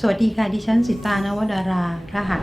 สวัสดีค่ะ ดิฉันสิตานวดารา รหัส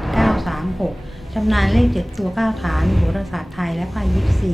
936ชำนาญเลข 7 ตัว 9 ฐานโหราศาสตร์ไทยและไพ่ยิปซี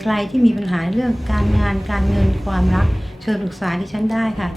ใครที่มีปัญหาเรื่องการงานการเงินความรัก เชิญปรึกษาดิฉันได้ค่ะ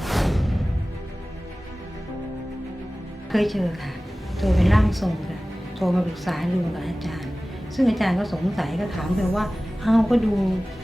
เคยเจอค่ะ โทรเป็นร่างทรงค่ะ โทรมาปรึกษาดูกับอาจารย์ ซึ่งอาจารย์ก็สงสัยก็ถามเธอว่าอ้าวก็ดู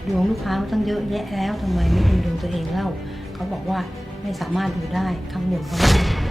ดวงลูกค้ามาตั้งเยอะแยะแล้วทำไมไม่ดูดวงตัวเองเล่า เขาบอกว่าไม่สามารถดูได้ข้างบนเขาไม่ด้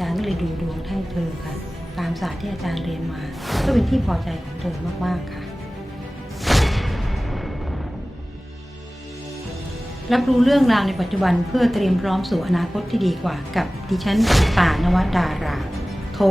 จารย์ก็เลยดูดวงให้เธอค่ะ ตามศาสตร์ที่อาจารย์เรียนมา ก็เป็นที่พอใจของเธอมากๆค่ะ รับรู้เรื่องราวในปัจจุบันเพื่อเตรียมพร้อมสู่อนาคตที่ดีกว่ากับดิฉันตานวดารา โทร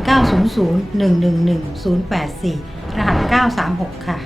1900 111 084 รหัส 936 ค่ะ